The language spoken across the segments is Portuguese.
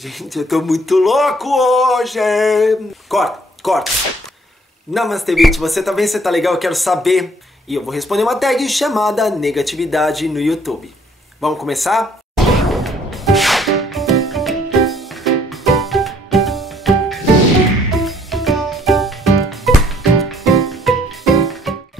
Gente, eu tô muito louco hoje! Corta, corta! Namaste, bitch, você tá bem? Você tá legal? Eu quero saber. E eu vou responder uma tag chamada negatividade no YouTube. Vamos começar?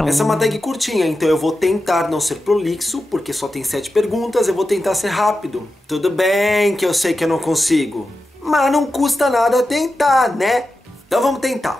Essa é uma tag curtinha, então eu vou tentar não ser prolixo, porque só tem sete perguntas, eu vou tentar ser rápido. Tudo bem que eu sei que eu não consigo, mas não custa nada tentar, né? Então vamos tentar.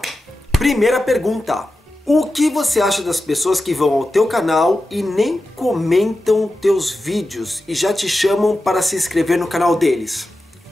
Primeira pergunta. O que você acha das pessoas que vão ao teu canal e nem comentam teus vídeos e já te chamam para se inscrever no canal deles?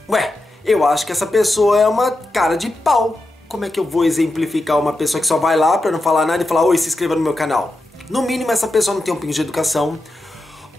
Ué, eu acho que essa pessoa é uma cara de pau como é que eu vou exemplificar uma pessoa que só vai lá para não falar nada e falar oi, se inscreva no meu canal? No mínimo essa pessoa não tem um pingo de educação.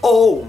Ou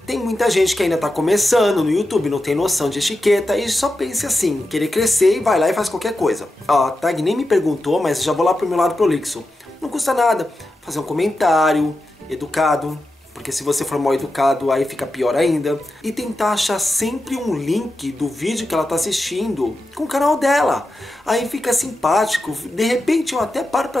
tem muita gente que ainda está começando no YouTube, não tem noção de etiqueta e só pensa assim, querer crescer e vai lá e faz qualquer coisa. A Tag nem me perguntou, mas já vou lá pro meu lado prolixo. Não custa nada fazer um comentário educado, porque se você for mal educado, aí fica pior ainda. E tentar achar sempre um link do vídeo que ela está assistindo com o canal dela. Aí fica simpático. De repente eu até paro para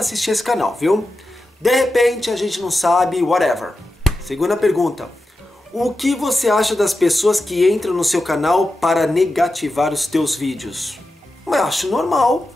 assistir esse canal, viu? De repente a gente não sabe, whatever. Segunda pergunta. O que você acha das pessoas que entram no seu canal para negativar os teus vídeos? Eu acho normal.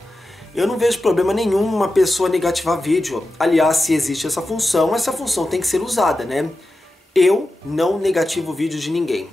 Eu não vejo problema nenhum uma pessoa negativar vídeo. Aliás, se existe essa função, essa função tem que ser usada, né? Eu não negativo vídeo de ninguém.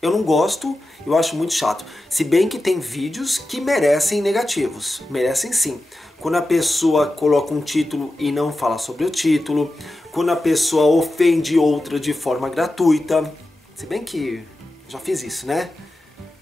Eu não gosto, eu acho muito chato. Se bem que tem vídeos que merecem negativos. Merecem sim. Quando a pessoa coloca um título e não fala sobre o título, quando a pessoa ofende outra de forma gratuita. Se bem que já fiz isso, né?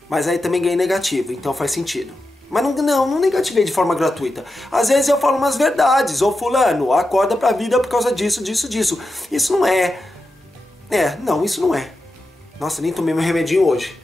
Mas aí também ganhei negativo, então faz sentido. Mas não, não, não negativei de forma gratuita. Às vezes eu falo umas verdades. Ô fulano, acorda pra vida por causa disso, disso, disso. Isso não é é, não, isso não é. Nossa, nem tomei meu remedinho hoje.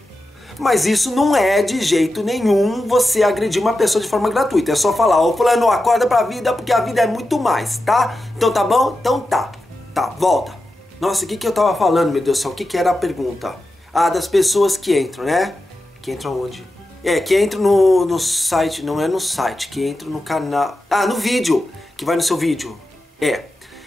Mas isso não é de jeito nenhum você agredir uma pessoa de forma gratuita. É só falar, ô fulano, acorda pra vida porque a vida é muito mais, tá? Então tá bom? Então tá. Tá, volta. Nossa, o que, que eu tava falando, meu Deus do céu? O que, que era a pergunta? Ah, das pessoas que entram, né? Que entram onde? É, que entram no, no site, não é no site, que entram no canal. Ah, no vídeo, que vai no seu vídeo. É.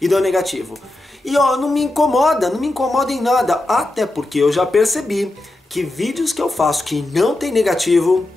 E dão negativo. E ó, não me incomoda, não me incomoda em nada, até porque eu já percebi que vídeos que eu faço que não tem negativo,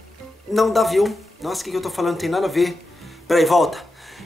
não dá view. Nossa, o que, que eu tô falando? Não tem nada a ver. Peraí, volta.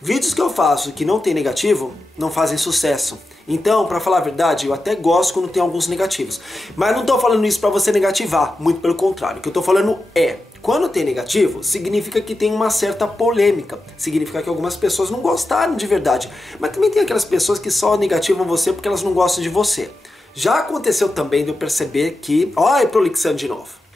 Vídeos que eu faço que não tem negativo, não fazem sucesso. Então, para falar a verdade, eu até gosto quando tem alguns negativos. Mas não tô falando isso para você negativar, muito pelo contrário. O que eu tô falando é, quando tem negativo, significa que tem uma certa polêmica. Significa que algumas pessoas não gostaram de verdade. Mas também tem aquelas pessoas que só negativam você porque elas não gostam de você. Já aconteceu também de eu perceber que. Olha, prolixando de novo.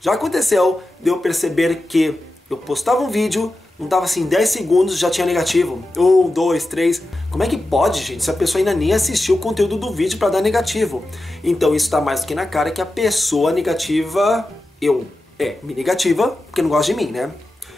Já aconteceu de eu perceber que eu postava um vídeo, não dava assim 10 segundos já tinha negativo. Um, dois, três. Como é que pode, gente, se a pessoa ainda nem assistiu o conteúdo do vídeo para dar negativo? Então isso está mais do que na cara que a pessoa negativa, eu é, me negativa, porque não gosta de mim, né?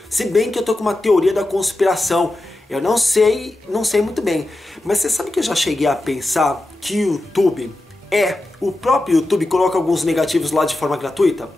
Se bem que eu tô com uma teoria da conspiração. Eu não sei, não sei muito bem. Mas você sabe que eu já cheguei a pensar que o YouTube é, o próprio YouTube coloca alguns negativos lá de forma gratuita?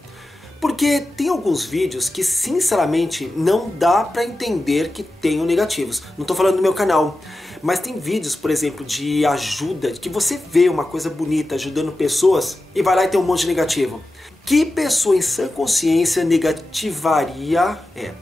Porque tem alguns vídeos que sinceramente não dá para entender que tenham negativos. Não tô falando do meu canal, mas tem vídeos, por exemplo, de ajuda, que você vê uma coisa bonita ajudando pessoas e vai lá e tem um monte de negativo. Que pessoa em sã consciência negativaria. É.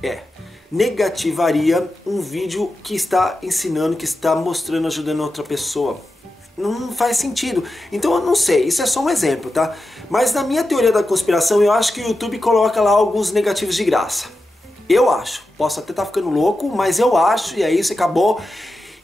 É. Negativaria um vídeo que está ensinando, que está mostrando, ajudando outra pessoa. Não faz sentido. Então eu não sei, isso é só um exemplo, tá? Mas na minha teoria da conspiração, eu acho que o YouTube coloca lá alguns negativos de graça. Eu acho. Posso até estar tá ficando louco, mas eu acho, e é isso, acabou.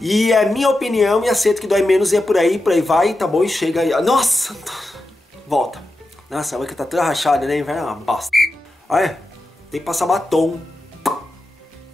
E é minha opinião e aceito que dói menos e é por aí, por aí vai, tá bom? E chega aí. Nossa! Volta. Nossa, a boca tá toda rachada, né? Inverno é uma bosta. Olha, tem que passar batom.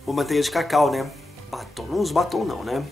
Ou manteiga de cacau, né? Batom, não uso batom não, né?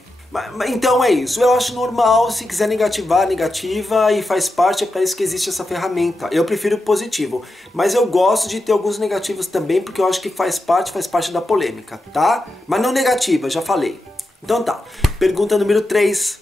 Então é isso, eu acho normal, se quiser negativar, negativa e faz parte, é para isso que existe essa ferramenta. Eu prefiro positivo, mas eu gosto de ter alguns negativos também, porque eu acho que faz parte, faz parte da polêmica, tá? Mas não negativa, já falei. Então tá, pergunta número 3.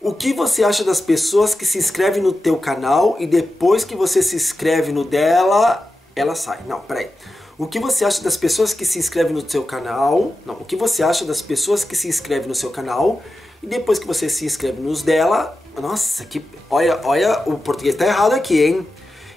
O que você acha das pessoas que se inscrevem no teu canal e depois que você se inscreve no dela, ela sai. Não, peraí. O que você acha das pessoas que se inscrevem no seu canal? Não, o que você acha das pessoas que se inscrevem no seu canal e depois que você se inscreve nos dela, nossa, que olha, olha, o português tá errado aqui, hein?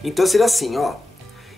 Então seria assim, ó.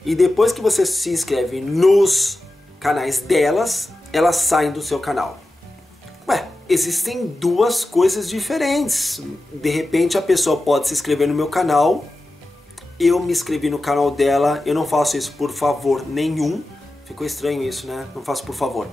E depois que você se inscreve nos canais delas, elas saem do seu canal. Ué, existem duas coisas diferentes. De repente a pessoa pode se inscrever no meu canal eu me inscrevi no canal dela, eu não faço isso por favor nenhum. Ficou estranho isso, né? Não faço por favor.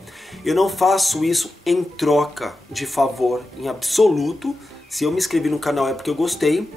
Eu não faço isso em troca de favor em absoluto. Se eu me inscrevi no canal é porque eu gostei.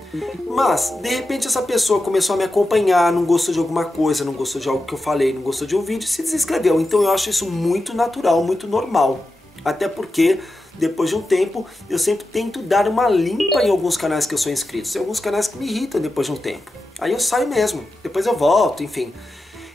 Mas, de repente, essa pessoa começou a me acompanhar, não gostou de alguma coisa, não gostou de algo que eu falei, não gostou de um vídeo, se desinscreveu. Então eu acho isso muito natural, muito normal. Até porque depois de um tempo, eu sempre tento dar uma limpa em alguns canais que eu sou inscrito. Tem alguns canais que me irritam depois de um tempo. Aí eu saio mesmo, depois eu volto, enfim.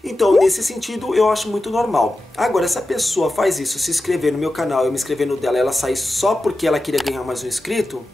Então, nesse sentido, eu acho muito normal. Agora, se a pessoa faz isso, se inscrever no meu canal, eu me inscrever no dela, ela sair só porque ela queria ganhar mais um inscrito,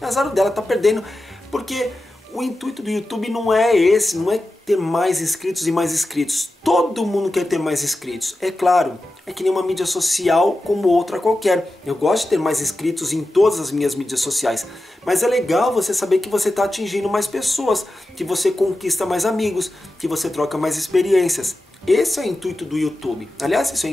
azar dela tá perdendo, porque o intuito do YouTube não é esse, não é ter mais inscritos e mais inscritos. Todo mundo quer ter mais inscritos, é claro é que nem uma mídia social como outra qualquer. Eu gosto de ter mais inscritos em todas as minhas mídias sociais, mas é legal você saber que você está atingindo mais pessoas, que você conquista mais amigos, que você troca mais experiências. Esse é o intuito do YouTube. Aliás, esse é o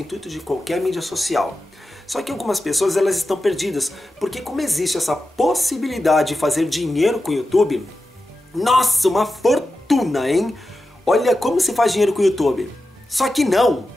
intuito de qualquer mídia social. Só que algumas pessoas elas estão perdidas, porque como existe essa possibilidade de fazer dinheiro com o YouTube, nossa, uma fortuna, hein? Olha como se faz dinheiro com o YouTube. Só que não,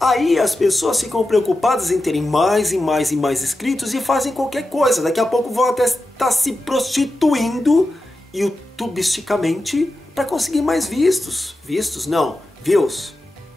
Aí as pessoas ficam preocupadas em terem mais e mais e mais inscritos e fazem qualquer coisa. Daqui a pouco vão até estar se prostituindo youtubisticamente para conseguir mais vistos. Vistos? Não, views.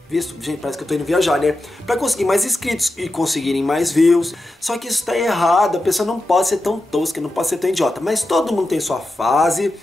Visto, gente, parece que eu tô indo viajar, né? Para conseguir mais inscritos e conseguirem mais views. Só que isso está errado, a pessoa não pode ser tão tosca, não pode ser tão idiota. Mas todo mundo tem sua fase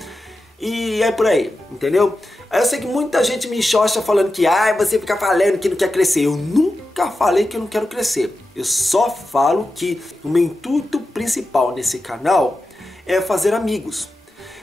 e é por aí, entendeu? Aí eu sei que muita gente me xoxa falando que ah, você fica falando que não quer crescer. Eu nunca falei que eu não quero crescer. Eu só falo que o meu intuito principal nesse canal é fazer amigos.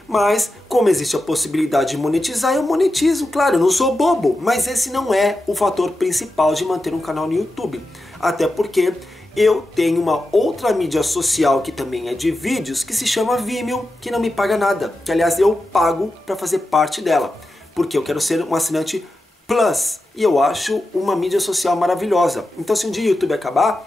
Mas, como existe a possibilidade de monetizar, eu monetizo, claro, eu não sou bobo. Mas esse não é o fator principal de manter um canal no YouTube. Até porque eu tenho uma outra mídia social que também é de vídeos, que se chama Vimeo, que não me paga nada. Que aliás eu pago para fazer parte dela porque eu quero ser um assinante Plus e eu acho uma mídia social maravilhosa. Então se um dia o YouTube acabar,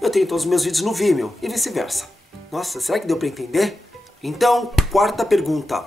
eu tenho todos os meus vídeos no Vimeo e vice-versa. Nossa, será que deu para entender? Então, quarta pergunta.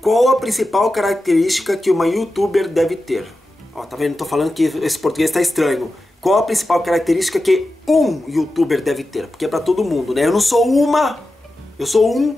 Qual a principal característica que uma youtuber deve ter? Ó, tá vendo? Tô falando que esse português está estranho. Qual a principal característica que um youtuber deve ter? Porque é para todo mundo, né? Eu não sou uma, eu sou um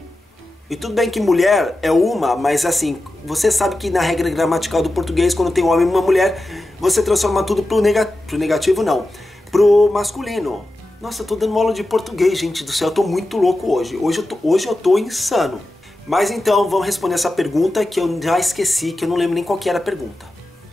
e tudo bem que mulher é uma, mas assim, você sabe que na regra gramatical do português, quando tem um homem e uma mulher, você transforma tudo pro, nega, pro negativo, não, pro masculino. Nossa, eu tô dando uma aula de português, gente do céu, eu tô muito louco hoje. Hoje eu tô, hoje eu tô insano. Mas então, vamos responder essa pergunta que eu já esqueci, que eu não lembro nem qual que era a pergunta.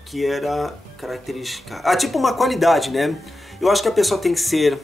Que era característica... Ah, tipo uma qualidade, né? Eu acho que a pessoa tem que ser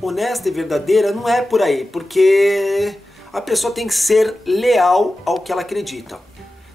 honesta e verdadeira, não é por aí, porque a pessoa tem que ser leal ao que ela acredita.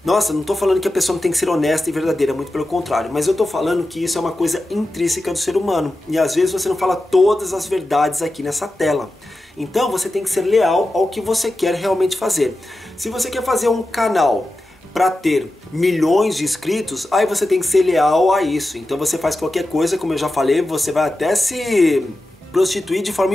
Nossa, não estou falando que a pessoa não tem que ser honesta e verdadeira, muito pelo contrário, mas eu estou falando que isso é uma coisa intrínseca do ser humano e às vezes você não fala todas as verdades aqui nessa tela. Então você tem que ser leal ao que você quer realmente fazer. Se você quer fazer um canal para ter milhões de inscritos, aí você tem que ser leal a isso. Então você faz qualquer coisa, como eu já falei, você vai até se prostituir de forma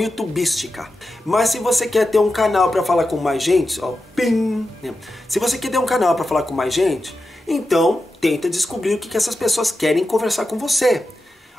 youtubística. Mas se você quer ter um canal para falar com mais gente, ó, pim, né? se você quer ter um canal para falar com mais gente, então tenta descobrir o que, que essas pessoas querem conversar com você.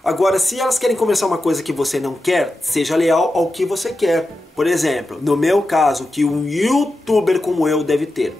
Agora, se elas querem conversar uma coisa que você não quer, seja leal ao que você quer. Por exemplo, no meu caso, que um youtuber como eu deve ter.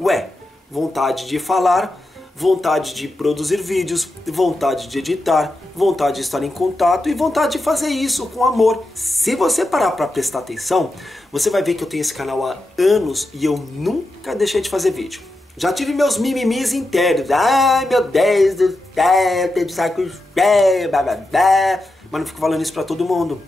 Ué, vontade de falar, vontade de produzir vídeos, vontade de editar, vontade de estar em contato e vontade de fazer isso com amor. Se você parar para prestar atenção, você vai ver que eu tenho esse canal há anos e eu nunca deixei de fazer vídeo. Já tive meus mimimis internos. Ai meu Deus do céu, tem saco blá, blá, blá. Mas não fico falando isso para todo mundo.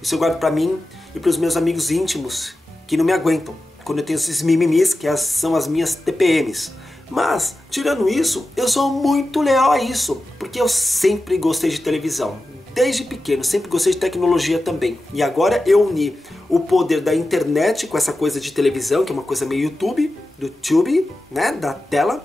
Isso eu guardo para mim e para os meus amigos íntimos que não me aguentam. Quando eu tenho esses mimimis, que são as minhas TPMs. Mas, tirando isso, eu sou muito leal a isso, porque eu sempre gostei de televisão. Desde pequeno, sempre gostei de tecnologia também. E agora eu uni o poder da internet com essa coisa de televisão, que é uma coisa meio YouTube, do tube, né, da tela,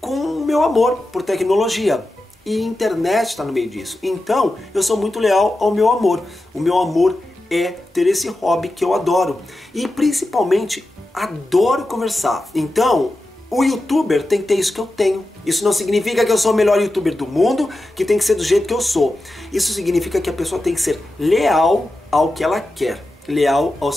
com o meu amor por tecnologia. E internet está no meio disso. Então, eu sou muito leal ao meu amor. O meu amor é ter esse hobby que eu adoro. E principalmente, adoro conversar. Então, o youtuber tem que ter isso que eu tenho. Isso não significa que eu sou o melhor youtuber do mundo, que tem que ser do jeito que eu sou. Isso significa que a pessoa tem que ser leal ao que ela quer, leal aos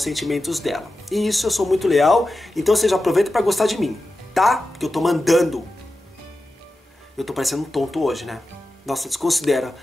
sentimentos dela. E isso eu sou muito leal, então já aproveita para gostar de mim, tá? Porque eu tô mandando. Eu tô parecendo um tonto hoje, né? Nossa, desconsidera.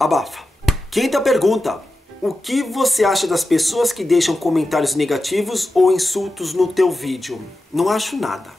Abafa. Quinta pergunta. O que você acha das pessoas que deixam comentários negativos ou insultos no teu vídeo? Não acho nada.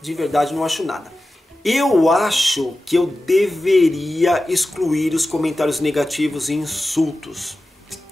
De verdade, não acho nada. Eu acho que eu deveria excluir os comentários negativos e insultos.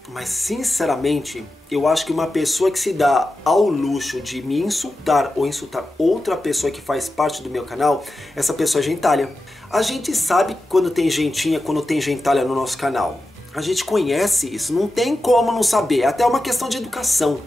Mas sinceramente, eu acho que uma pessoa que se dá ao luxo de me insultar ou insultar outra pessoa que faz parte do meu canal, essa pessoa é gentalha. A gente sabe quando tem gentinha, quando tem gentalha no nosso canal. A gente conhece isso, não tem como não saber. É até uma questão de educação.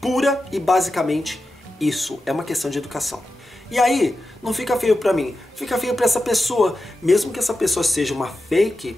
Pura e basicamente isso. É uma questão de educação. E aí, não fica feio pra mim, fica feio pra essa pessoa. Mesmo que essa pessoa seja uma fake,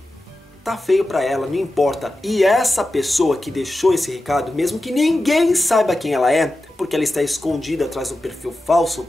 tá feio pra ela, não importa. E essa pessoa que deixou esse recado, mesmo que ninguém saiba quem ela é, porque ela está escondida atrás de um perfil falso,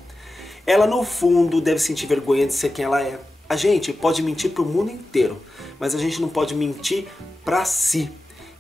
ela no fundo deve sentir vergonha de ser quem ela é. A gente pode mentir pro mundo inteiro, mas a gente não pode mentir pra si.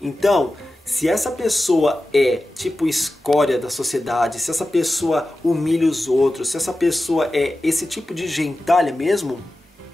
Então, se essa pessoa é tipo escória da sociedade, se essa pessoa humilha os outros, se essa pessoa é esse tipo de gentalha mesmo,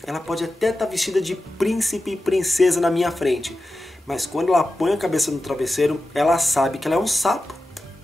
ela pode até estar tá vestida de príncipe e princesa na minha frente. Mas quando ela põe a cabeça no travesseiro, ela sabe que ela é um sapo.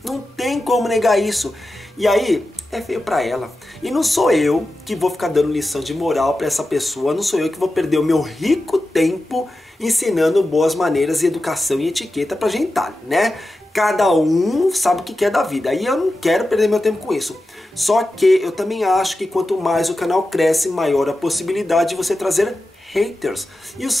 Não tem como negar isso. E aí, é feio para ela. E não sou eu que vou ficar dando lição de moral para essa pessoa, não sou eu que vou perder o meu rico tempo ensinando boas maneiras e educação e etiqueta pra gentalha, né? Cada um sabe o que quer da vida. Aí eu não quero perder meu tempo com isso. Só que eu também acho que quanto mais o canal cresce, maior a possibilidade de você trazer haters. E os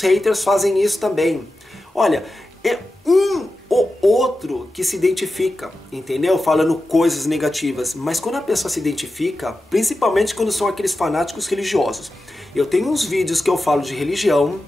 haters fazem isso também. Olha, é um ou outro que se identifica, entendeu? Falando coisas negativas. Mas quando a pessoa se identifica, principalmente quando são aqueles fanáticos religiosos. Eu tenho uns vídeos que eu falo de religião,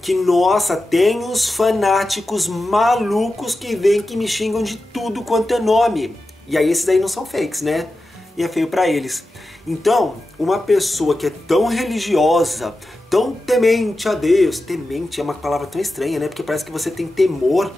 que, nossa, tem uns fanáticos malucos que vêm que me xingam de tudo quanto é nome. E aí esses aí não são fakes, né? E é feio para eles. Então, uma pessoa que é tão religiosa, tão temente a Deus, temente é uma palavra tão estranha, né? Porque parece que você tem temor.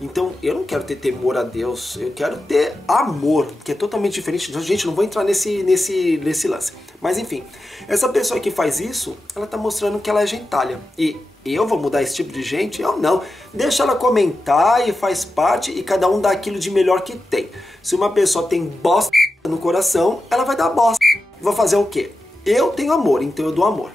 Então, eu não quero ter temor a Deus, eu quero ter amor, que é totalmente diferente. Gente, não vou entrar nesse, nesse, nesse lance. Mas enfim, essa pessoa que faz isso, ela tá mostrando que ela é gentalha. E eu vou mudar esse tipo de gente? Eu não. Deixa ela comentar e faz parte e cada um dá aquilo de melhor que tem. Se uma pessoa tem bosta no coração, ela vai dar bosta. Vou fazer o quê? Eu tenho amor, então eu dou amor.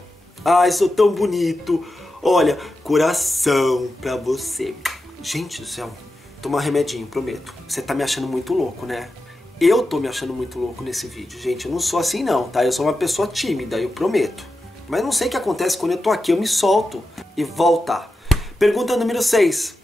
Ai, sou tão bonito. Olha, coração pra você. Gente do céu, tomar remedinho, prometo. Você tá me achando muito louco, né? Eu tô me achando muito louco nesse vídeo. Gente, eu não sou assim não, tá? Eu sou uma pessoa tímida, eu prometo. Mas não sei o que acontece quando eu tô aqui, eu me solto e volta. Pergunta número 6.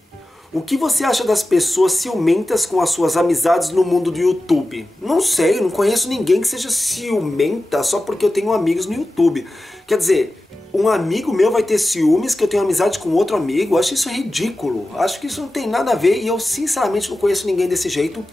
O que você acha das pessoas ciumentas com as suas amizades no mundo do YouTube? Não sei, não conheço ninguém que seja ciumenta só porque eu tenho amigos no YouTube. Quer dizer, um amigo meu vai ter ciúmes que eu tenho amizade com outro amigo. Acho isso ridículo. Acho que isso não tem nada a ver e eu sinceramente não conheço ninguém desse jeito.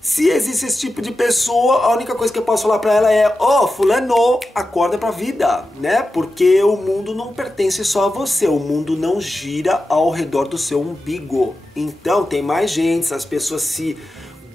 Se existe esse tipo de pessoa, a única coisa que eu posso falar para ela é: "Ó, oh, fulano, acorda pra vida", né? Porque o mundo não pertence só a você, o mundo não gira ao redor do seu umbigo. Então, tem mais gente, as pessoas se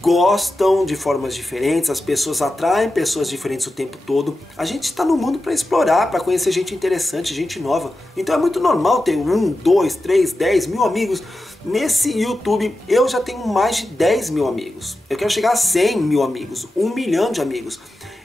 gostam de formas diferentes, as pessoas atraem pessoas diferentes o tempo todo. A gente está no mundo para explorar, para conhecer gente interessante, gente nova. Então é muito normal ter um, dois, três, dez mil amigos. Nesse YouTube eu já tenho mais de 10 mil amigos. Eu quero chegar a 100 mil amigos, um milhão de amigos.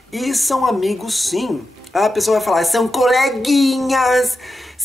E são amigos sim. A pessoa vai falar, são coleguinhas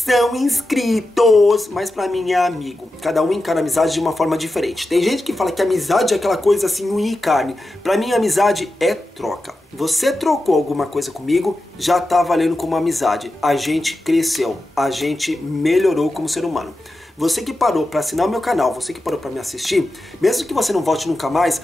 são inscritos, mas para mim é amigo. Cada um encara a amizade de uma forma diferente. Tem gente que fala que amizade é aquela coisa assim, unha e carne. Para mim, amizade é troca. Você trocou alguma coisa comigo, já tá valendo como amizade. A gente cresceu, a gente melhorou como ser humano. Você que parou para assinar o meu canal, você que parou para me assistir, mesmo que você não volte nunca mais,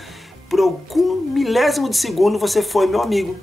por algum milésimo de segundo você foi meu amigo.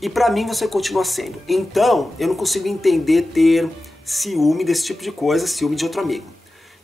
E para mim você continua sendo. Então, eu não consigo entender ter ciúme desse tipo de coisa, ciúme de outro amigo.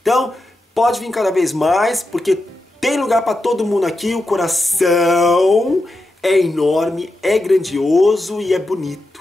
Então, pode vir cada vez mais, porque tem lugar para todo mundo aqui, o coração é enorme, é grandioso e é bonito.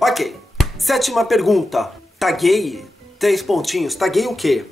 Ok, sétima pergunta. Gay? Três pontinhos. Gay o quê?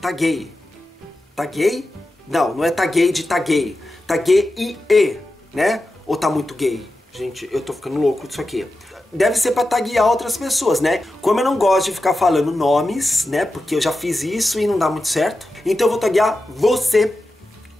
Tá gay? Não, não é gay de gay e e, né? Ou tá muito gay? Gente, eu tô ficando louco disso aqui. Deve ser para taguear outras pessoas, né? Como eu não gosto de ficar falando nomes, né? Porque eu já fiz isso e não dá muito certo. Então eu vou taguear você.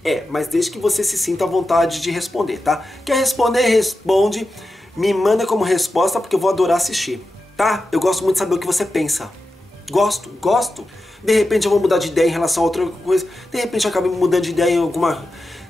É, mas desde que você se sinta à vontade de responder, tá? Quer responder, responde. Me manda como resposta porque eu vou adorar assistir, tá? Eu gosto muito de saber o que você pensa. Gosto, gosto. De repente eu vou mudar de ideia em relação a outra coisa. De repente eu acabo mudando de ideia em alguma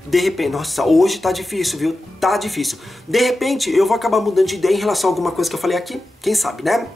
de repente, nossa, hoje tá difícil, viu? Tá difícil. De repente, eu vou acabar mudando de ideia em relação a alguma coisa que eu falei aqui, quem sabe, né?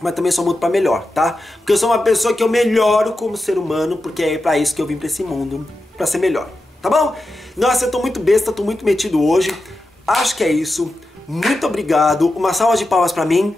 Mas também sou muito para melhor, tá? Porque eu sou uma pessoa que eu melhoro como ser humano, porque é para isso que eu vim para esse mundo, para ser melhor, tá bom? Nossa, eu tô muito besta, tô muito metido hoje. Acho que é isso. Muito obrigado. Uma salva de palmas para mim.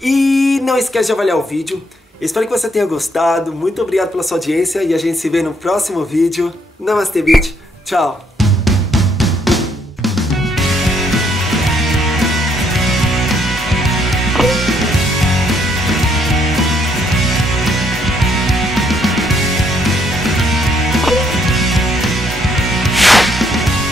E não esquece de avaliar o vídeo. Espero que você tenha gostado. Muito obrigado pela sua audiência e a gente se vê no próximo vídeo. Namaste, bitch. Tchau.